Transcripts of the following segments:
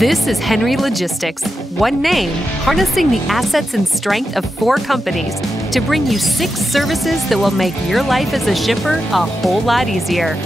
This is HNRY Logistics, one name harnessing the assets and strength of four companies to bring you six services that will make your life as a shipper a whole lot easier.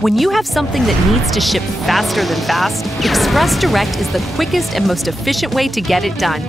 When you have something that needs to ship faster than fast, Express Direct is the quickest and most efficient way to get it done.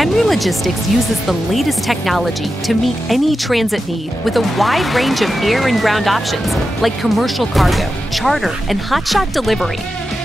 HNRY Logistics uses the latest technology to meet any transit need with a wide range of air and ground options like commercial cargo, charter, and hotshot delivery.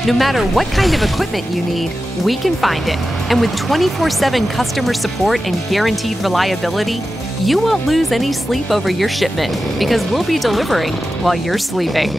No matter what kind of equipment you need, we can find it. And with 24 7 customer support and guaranteed reliability, you won't lose any sleep over your shipment because we'll be delivering while you're sleeping.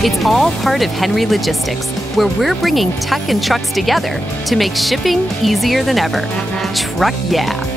It's all part of HNRY Logistics, where we're bringing tech and trucks together to make shipping easier than ever. Truck yeah!